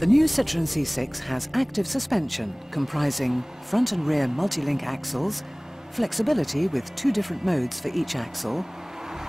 The new Citroën C6 has active suspension comprising front and rear multi-link axles, flexibility with two different modes for each axle,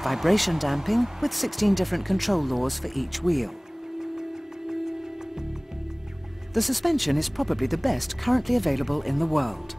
vibration damping with 16 different control laws for each wheel. The suspension is probably the best currently available in the world.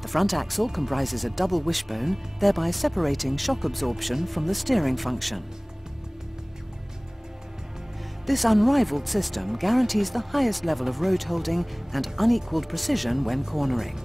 The front axle comprises a double wishbone, thereby separating shock absorption from the steering function. This unrivaled system guarantees the highest level of road holding and unequalled precision when cornering.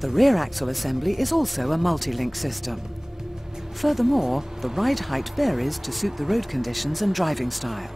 The rear axle assembly is also a multi-link system. Furthermore, the ride height varies to suit the road conditions and driving style.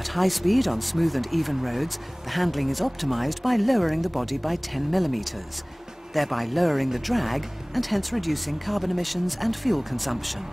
At high speed on smooth and even roads, the handling is optimized by lowering the body by 10 millimeters, thereby lowering the drag and hence reducing carbon emissions and fuel consumption.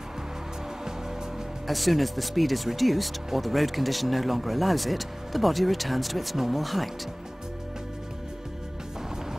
As soon as the speed is reduced, or the road condition no longer allows it, the body returns to its normal height.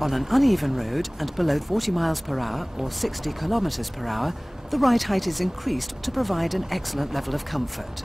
On an uneven road and below 40 miles per hour or 60 kilometers per hour, the ride height is increased to provide an excellent level of comfort.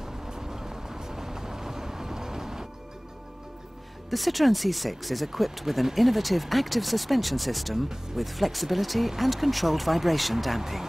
The Citroën C6 is equipped with an innovative active suspension system with flexibility and controlled vibration damping.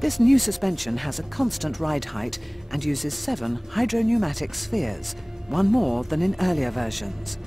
This new suspension has a constant ride height and uses seven hydropneumatic spheres, one more than in earlier versions.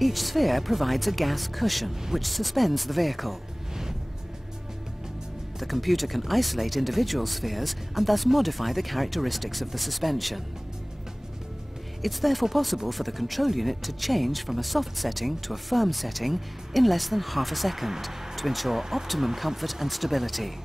Each sphere provides a gas cushion which suspends the vehicle. The computer can isolate individual spheres and thus modify the characteristics of the suspension. It's therefore possible for the control unit to change from a soft setting to a firm setting in less than half a second to ensure optimum comfort and stability.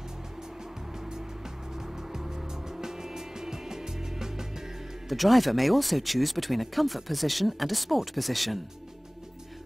The driver may also choose between a comfort position and a sport position.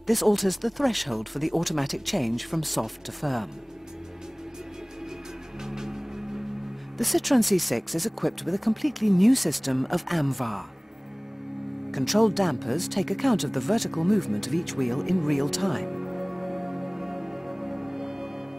This alters the threshold for the automatic change from soft to firm. The Citroën C6 is equipped with a completely new system of AMVAR. Controlled dampers take account of the vertical movement of each wheel in real time.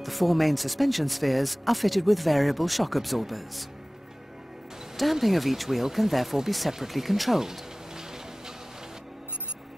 The four main suspension spheres are fitted with variable shock absorbers. Damping of each wheel can therefore be separately controlled.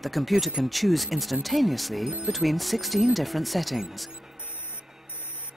The computer can choose instantaneously between 16 different settings.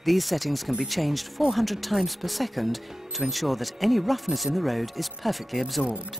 These settings can be changed 400 times per second to ensure that any roughness in the road is perfectly absorbed.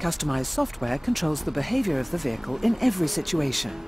Customized software controls the behavior of the vehicle in every situation.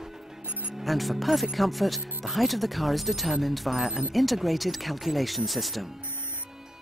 And for perfect comfort, the height of the car is determined via an integrated calculation system.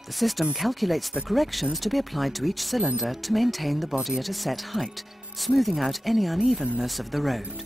The system calculates the corrections to be applied to each cylinder to maintain the body at a set height, smoothing out any unevenness of the road.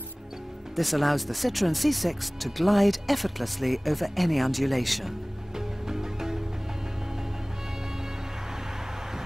This allows the Citroën C6 to glide effortlessly over any undulation.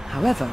However,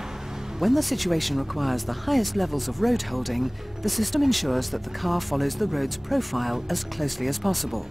when the situation requires the highest levels of road holding, the system ensures that the car follows the road's profile as closely as possible.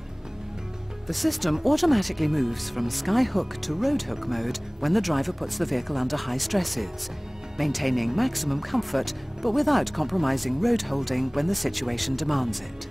The system automatically moves from skyhook to roadhook mode when the driver puts the vehicle under high stresses, maintaining maximum comfort but without compromising road holding when the situation demands it.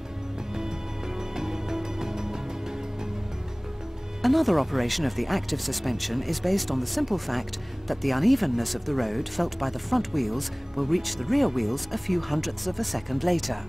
Another operation of the active suspension is based on the simple fact that the unevenness of the road felt by the front wheels will reach the rear wheels a few hundredths of a second later.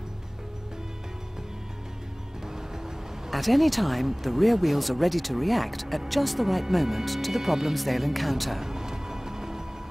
At any time, the rear wheels are ready to react at just the right moment to the problems they'll encounter.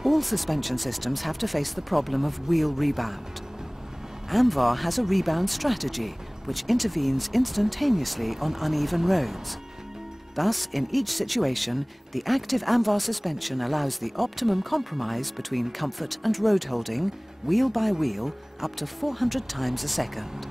All suspension systems have to face the problem of wheel rebound. AMVAR has a rebound strategy which intervenes instantaneously on uneven roads. Thus, in each situation, the active AMVAR suspension allows the optimum compromise between comfort and road holding, wheel by wheel, up to 400 times a second.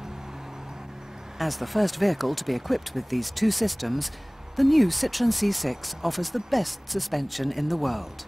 As the first vehicle to be equipped with these two systems, the new Citroën C6 offers the best suspension in the world.